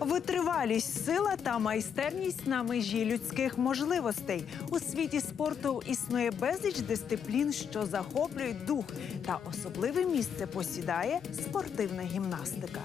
Витривалість, сила та майстерність на межі людських можливостей. У світі спорту існує безліч дисциплін, що захоплюють дух, та особливе місце посідає спортивна гімнастика.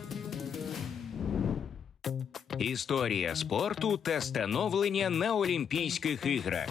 Історія спорту та становлення на Олімпійських іграх.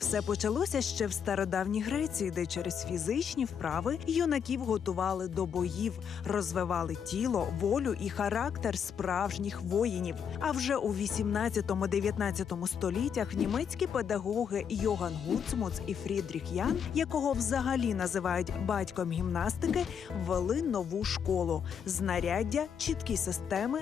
Все почалося ще в стародавній Греції, де через фізичні вправи юнаків готували до боїв, розвивали тіло, волю і характер справжніх воїнів. А вже у 18-19 століттях німецькі педагоги Йоган Гуцмуц і Фрідріх Ян, якого взагалі називають батьком гімнастики, ввели нову школу: знаряддя, чіткі системи,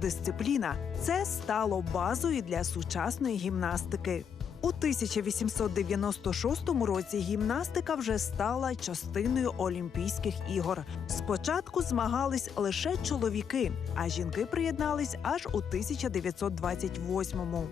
дисципліна. Це стало базою для сучасної гімнастики. У 1896 році гімнастика вже стала частиною Олімпійських ігор. Спочатку змагались лише чоловіки, а жінки приєднались аж у 1928-му.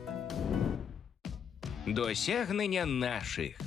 Досягнення наших.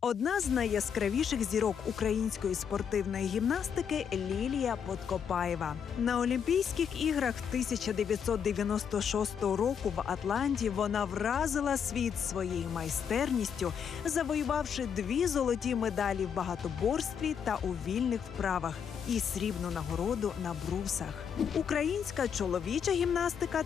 Одна з найяскравіших зірок української спортивної гімнастики Лілія Подкопаєва. На Олімпійських іграх 1996 року в Атланті вона вразила світ своєю майстерністю, завоювавши дві золоті медалі в багатоборстві та у вільних вправах. І срібну нагороду на брусах. Українська чоловіча гімнастика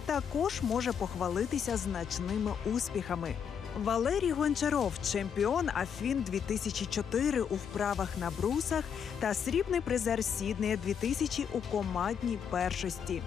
також може похвалитися значними успіхами. Валерій Гончаров, чемпіон Афін 2004 у вправах на брусах та срібний призер Сіднея 2000 у командній першості.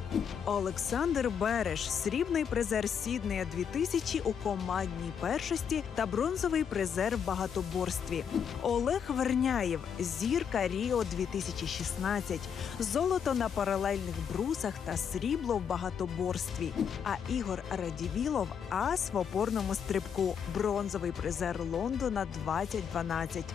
Олександр Береш, срібний призер Сіднея 2000 у командній першості та бронзовий призер в багатоборстві. Олег Верняєв, зірка Ріо 2016, золото на паралельних брусах та срібло в багатоборстві. А Ігор Радівілов ас в опорному стрибку, бронзовий призер Лондона 2012.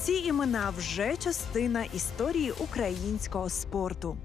Ці імена вже частина історії українського спорту.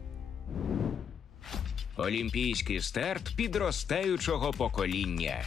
Олімпійський старт підростаючого покоління.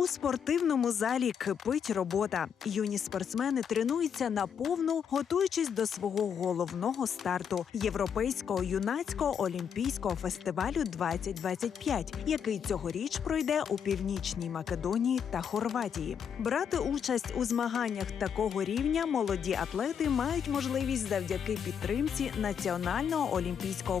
У спортивному залі кипить робота. Юні спортсмени тренуються наповну, готуючись до свого головного старту європейського юнацького олімпійського фестивалю 2025, який цьогоріч пройде у північній Македонії та Хорватії. Брати участь у змаганнях такого рівня молоді атлети мають можливість завдяки підтримці Національного олімпійського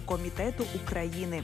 комітету України.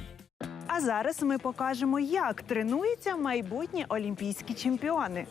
А зараз ми покажемо, як тренуються майбутні олімпійські чемпіони.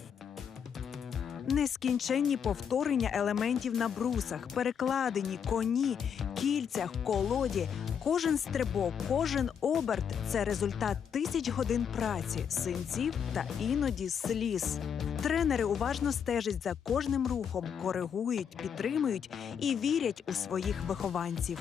Нескінченні повторення елементів на брусах, перекладені, коні, кільцях, колоді. Кожен стрибок, кожен оберт це результат тисяч годин праці, синців та іноді сліз. Тренери уважно стежать за кожним рухом, коригують, підтримують і вірять у своїх вихованців.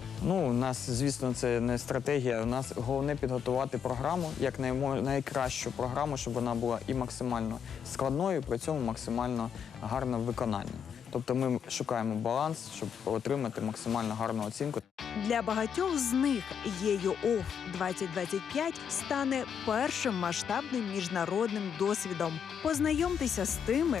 Ну, у нас, звісно, це не стратегія. У нас головне підготувати програму як наймо- найкращу програму, щоб вона була і максимально складною, при цьому максимально гарно в виконанні. Тобто ми шукаємо баланс, щоб отримати максимально гарну оцінку. Для багатьох з них ЄЮОФ 2025 стане першим масштабним міжнародним досвідом. Познайомтеся з тими,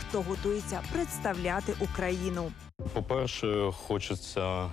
хто готується представляти Україну. По-перше, хочеться е,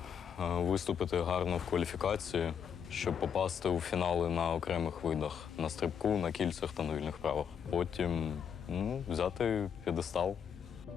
виступити гарно в кваліфікації, щоб попасти у фінали на окремих видах на стрибку, на кільцях та на вільних правах. Потім ну, взяти п'єдестал.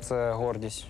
Це гордість.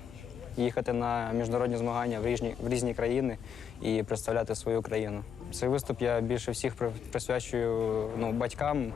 Їхати на міжнародні змагання в різні, в різні країни і представляти свою країну. Цей виступ я більше всіх присвячую ну, батькам,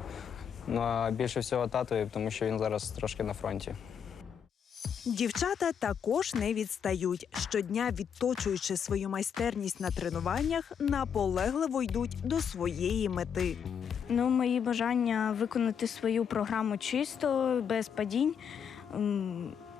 ну а більше всього татові, тому що він зараз трошки на фронті. Дівчата також не відстають. Щодня відточуючи свою майстерність на тренуваннях, наполегливо йдуть до своєї мети. Ну, мої бажання виконати свою програму чисто, без падінь,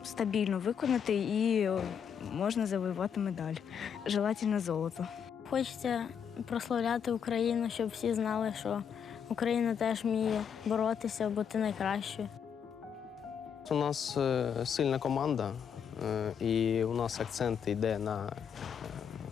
стабільно виконати і можна завоювати медаль. Желательно золото. Хочеться прославляти Україну, щоб всі знали, що Україна теж вміє боротися, бути найкращою. У нас е, сильна команда, е, і у нас акцент йде на е,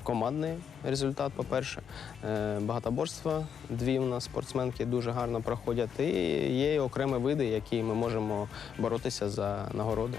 командний результат, по-перше. Багатоборства, дві у нас спортсменки дуже гарно проходять. І є окремі види, які ми можемо боротися за нагороди.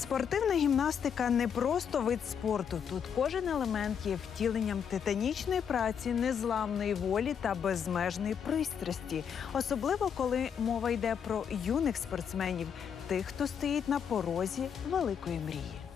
Спортивна гімнастика не просто вид спорту. Тут кожен елемент є втіленням титанічної праці, незламної волі та безмежної пристрасті, особливо коли мова йде про юних спортсменів, тих, хто стоїть на порозі великої мрії.